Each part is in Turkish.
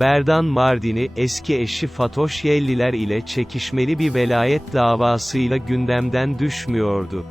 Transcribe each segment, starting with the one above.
Berdan Mardini, eski eşi Fatoş Yelliler ile çekişmeli bir velayet davasıyla gündemden düşmüyordu.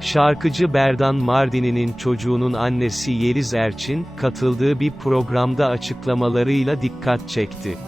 Şarkıcı Berdan Mardini'nin çocuğunun annesi Yeliz Erçin, katıldığı bir programda açıklamalarıyla dikkat çekti.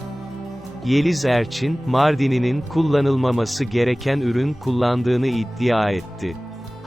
Yeliz Erçin, Mardini'nin kullanılmaması gereken ürün kullandığını iddia etti.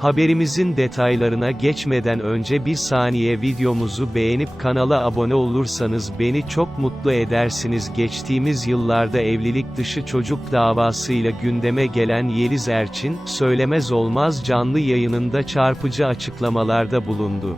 Haberimizin detaylarına geçmeden önce bir saniye videomuzu beğenip kanala abone olursanız beni çok mutlu edersiniz. Geçtiğimiz yıllarda evlilik dışı çocuk davasıyla gündeme gelen Yeliz Erçin, söylemez olmaz canlı yayınında çarpıcı açıklamalarda bulundu.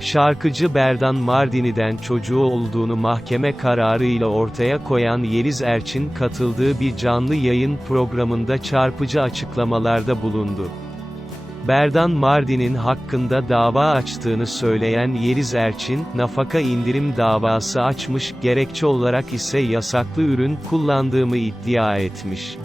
Şarkıcı Berdan Mardini'den çocuğu olduğunu mahkeme kararıyla ortaya koyan Yeliz Erçin katıldığı bir canlı yayın programında çarpıcı açıklamalarda bulundu. Berdan Mardin'in hakkında dava açtığını söyleyen Yeliz Erçin, nafaka indirim davası açmış, gerekçe olarak ise yasaklı ürün kullandığımı iddia etmiş.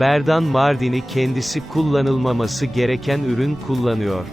Berdan Mardini kendisi kullanılmaması gereken ürün kullanıyor,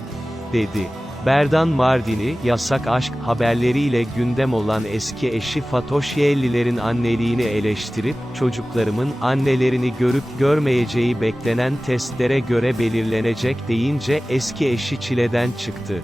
dedi. Berdan Mardini, yasak aşk haberleriyle gündem olan eski eşi Fatoş Yelliler'in anneliğini eleştirip, çocuklarımın annelerini görüp görmeyeceği beklenen testlere göre belirlenecek deyince eski eşi çileden çıktı.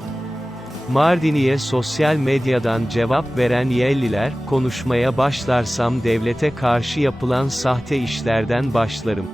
Mardini'ye sosyal medyadan cevap veren Yelliler, konuşmaya başlarsam devlete karşı yapılan sahte işlerden başlarım,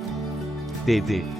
dedi.